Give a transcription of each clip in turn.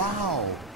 Wow.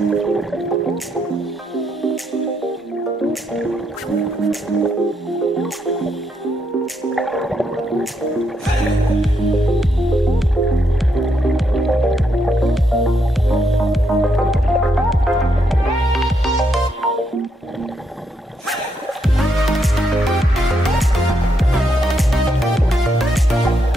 Música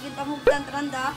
Sigil pamugdan tranda.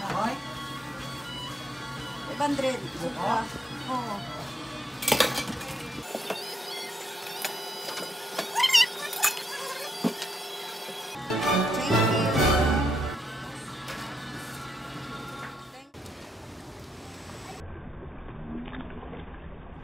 Nahoy? Ibandred. Buka? Oo.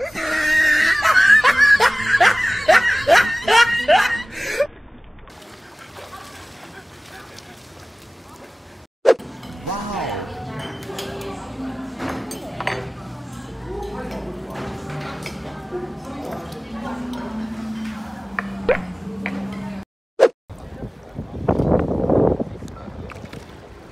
Ha ha!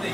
ちょ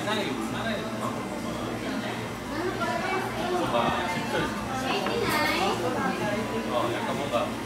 っと。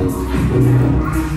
Vamos ver?